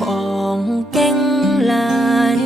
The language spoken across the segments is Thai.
ของเก่งลาย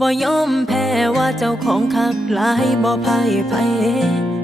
บ่ยอมแพ้ว่าเจ้าของคักหลายบ่พ่ายไพ่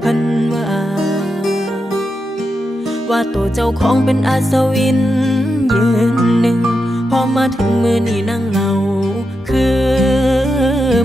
พันว่า ว่าตัวเจ้าของเป็นอาสวินยืนหนึ่งพอมาถึงมือนี่นั่งเหงาคือ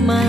มา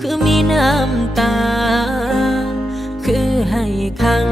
คือมีน้ำตา คือให้ค้าง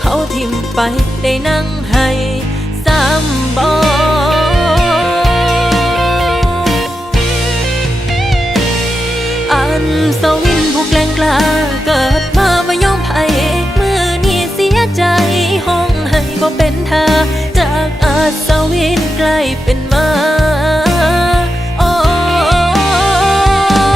เขาทิมไปได้นั่งให้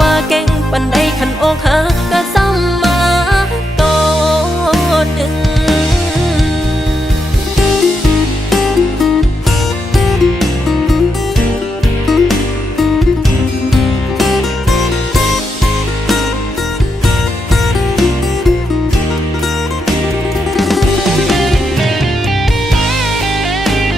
ว่าเก่งปันใดขันอกหัก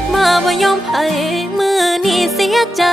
ดมาว่ายอมไผ่มือนี่เสียใจ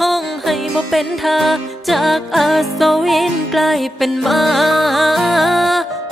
ห้องให้บ่เป็นท่าจากอาสวินกลายเป็นมา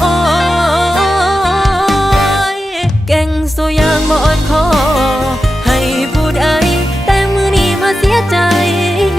โอ้ยเก่งสุอยางบ่อ่อนคอให้ผู้ใดแต่มือนี้มาเสียใจ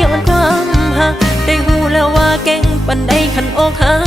ย้อนความหักได้หูแล้วว่าเก่งปันใดขันอกหัก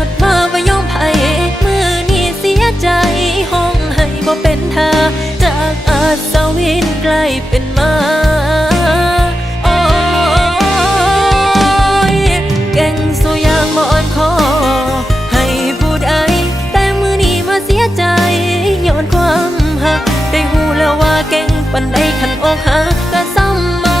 ปันไดขันอกหักก็ซ้ำมา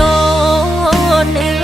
ตัวหนึ่ง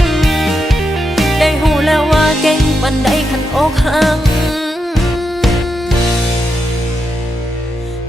ได้หูแล้วว่าเก่งปันไดขันอกหัก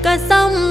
ก็ซ้ำ